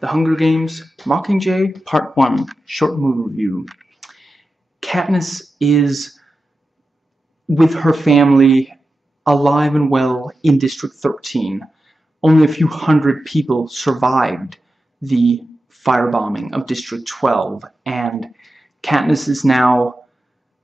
The Hunger Games Mockingjay Part 1 Short Movie Review. Katniss is with her family alive and well in District 13. Only a few hundred people survived the firebombing of District 12 and Katniss is now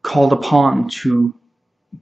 called upon to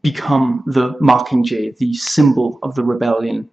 become the Mockingjay, the symbol of the rebellion.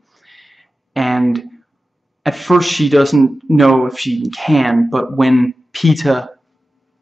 And at first she doesn't know if she can, but when Peeta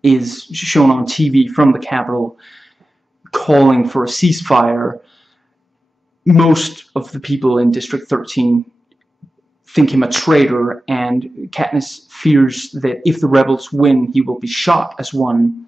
is shown on TV from the Capitol calling for a ceasefire, most of the people in District 13 think him a traitor, and Katniss fears that if the rebels win, he will be shot as one.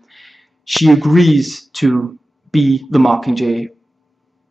She agrees to be the Mockingjay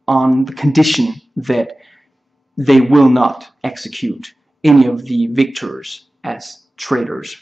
on the condition that they will not execute any of the victors as traitors.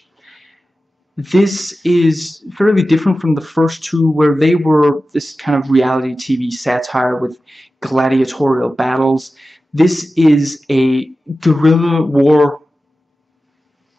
This is fairly different from the first two where they were this kind of reality TV satire with gladiatorial battles. This is a guerrilla war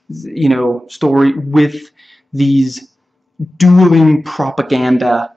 you know story with these dueling propaganda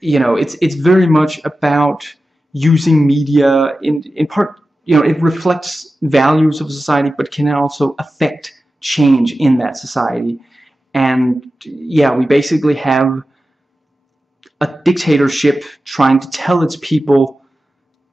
you know it's it's very much about using media in in part you know it reflects values of society but can also affect change in that society. And yeah we basically have a dictatorship trying to tell its people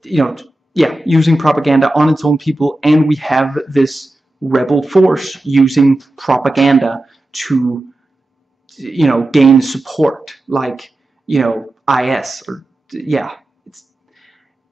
you know yeah using propaganda on its own people and we have this rebel force using propaganda to you know gain support like you know IS or yeah it's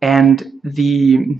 and the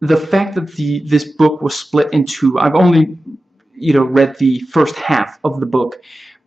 the fact that the this book was split into I've only you know read the first half of the book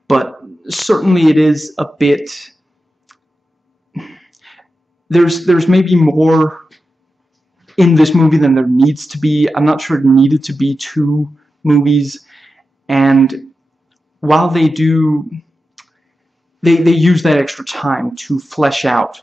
but certainly it is a bit there's there's maybe more in this movie than there needs to be. I'm not sure it needed to be two movies. And while they do they, they use that extra time to flesh out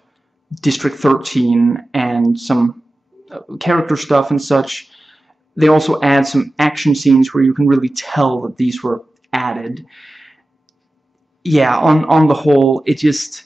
District 13 and some character stuff and such. They also add some action scenes where you can really tell that these were added. Yeah, on, on the whole, it just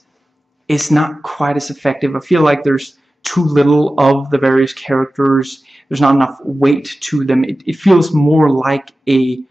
it's not quite as effective. I feel like there's too little of the various characters. There's not enough weight to them. It, it feels more like a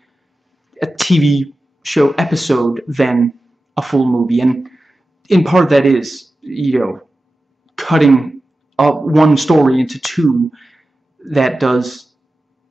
a TV show episode than a full movie. And in part that is, you know, cutting uh, one story into two that does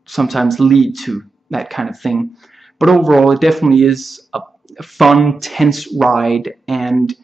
sometimes lead to that kind of thing. But overall, it definitely is a, fun, tense ride, and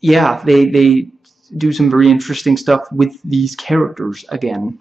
yeah, they they do some very interesting stuff with these characters again.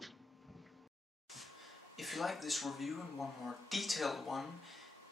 If you like this review and one more detailed one,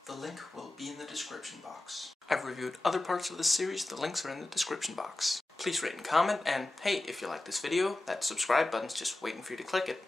the link will be in the description box. I've reviewed other parts of this series, the links are in the description box. Please rate and comment, and hey, if you like this video, that subscribe button's just waiting for you to click it.